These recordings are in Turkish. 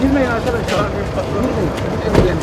Girmeyin arkadaşlar. Girmeyin.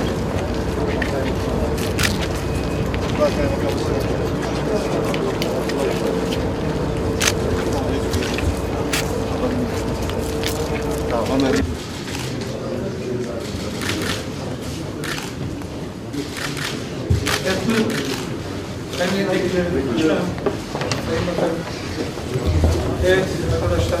Evet arkadaşlar.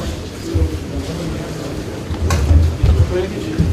Böyle geçelim.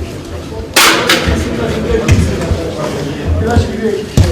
Biraz gibi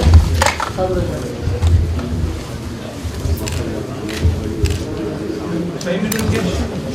Sayın Müdürüm geç.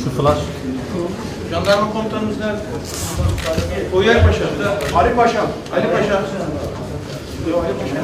Şu flash. Jandarma komutanımız nerede? Uyar Paşa. Ali Paşa. Ali Paşa. Yok Ali Paşa.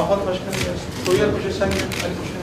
Afat Başkanı gelsin. Uyar Paşa sen gel. Ali Paşa.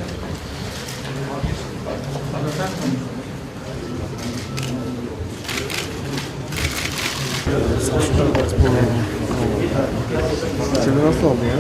Şimdi nasıl oldu ya?